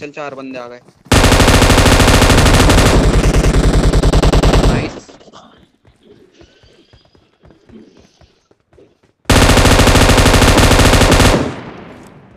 चल चार बंदे आ गए।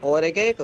और एक एक?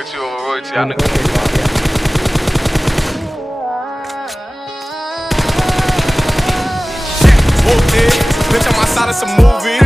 Loyalty over royalty. I know. Whoopty. Bitch, I'm outside of some movie.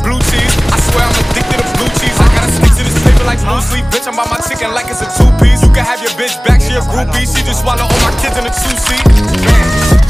Blue cheese, I swear I'm addicted to blue cheese. I gotta stick to this paper like blue sleep. Bitch, I'm by my chicken like it's a two piece. You can have your bitch back, she a groupie. She just swallow all my kids in a two seat.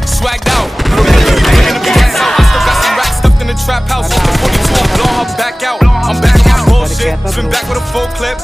Swagged out. Out. I still got some racks stuffed in the trap house.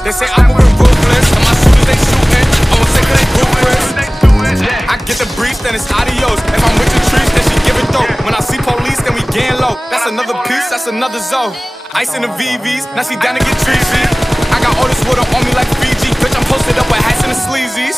They say I'm moving ruthless. And my shooters, they shooting. I'm sick of they ruthless. I get the breeze, then it's adios. If I'm with the trees, then she give it though. When I see police, then we gang low. That's another piece, that's another zone. Ice in the VVs, now she down to get treachy. I got all this water on me like Fiji. Bitch, I'm posted up with hats and the sleazies.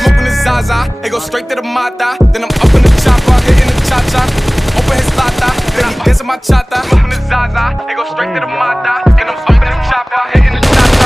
Smoking the Zaza, it go straight to the Mata. Then I'm up in the chopper, hitting the cha cha. Open his lata, then he dancing my chata. Smoking the Zaza, it go straight to the Mata. Then I'm up in the chopper, hitting the cha cha.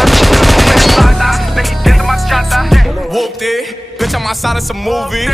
Bitch, I'm outside of some movie.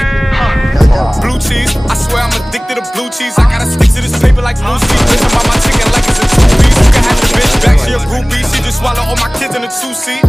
Blue cheese, I swear I'm addicted to blue cheese. I gotta stick to this paper like blue cheese. Bitch, I'm on my chicken like it's a two piece. You can have the bitch back, she a groupie. She just swallow all my kids in a two seat.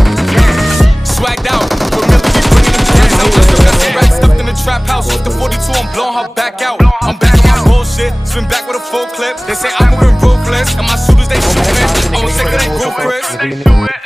Swagged out, but Millie be bringing them kids out. I still got some racks stuffed in the trap house. With the 42, I'm blowing her back out. I'm back on my bullshit, spin back with a full clip. They say I'm moving ruthless, and my shooters they shooting. I'm sick of they group Chris.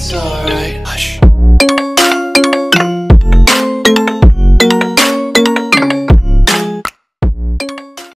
it's alright. Hush.